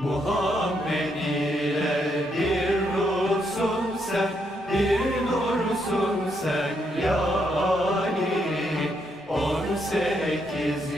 Muhammed ile bir ruhsun sen, bir nursun sen ya Ali. On sekiz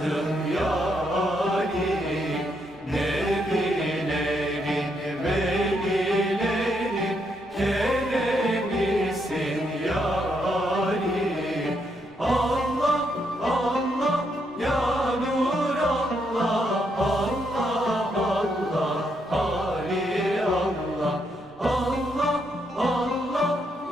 still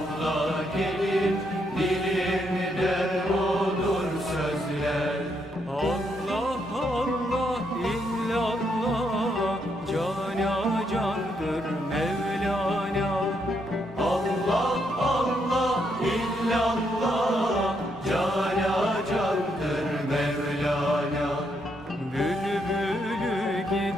Allah'a me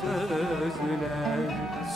sözler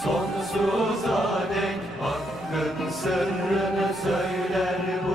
Sonsuza dek hakkın sırrını söyler bu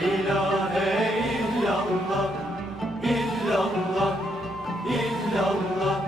ilahe illallah illallah illallah.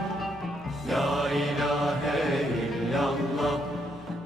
La ilahe illallah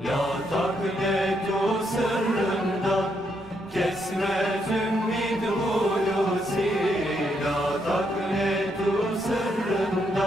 La takletu sırrında. Kesmez ümid hulusi La takletu sırrında.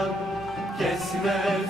Kesmez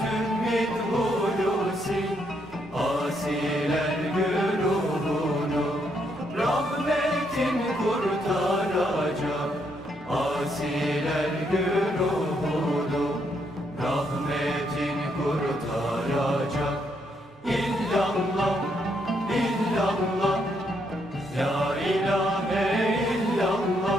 Good Lord.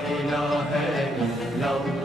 La ilahe illallah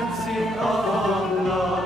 sensi, o oh,